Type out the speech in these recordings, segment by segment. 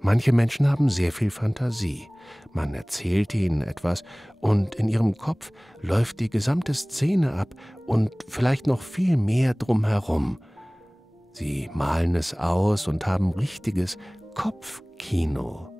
Manche Menschen haben sehr viel Fantasie. Man erzählt ihnen etwas und in ihrem Kopf läuft die gesamte Szene ab und vielleicht noch viel mehr drumherum. Sie malen es aus und haben richtiges Kopfkino.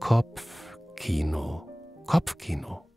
Kopfkino. Kopfkino.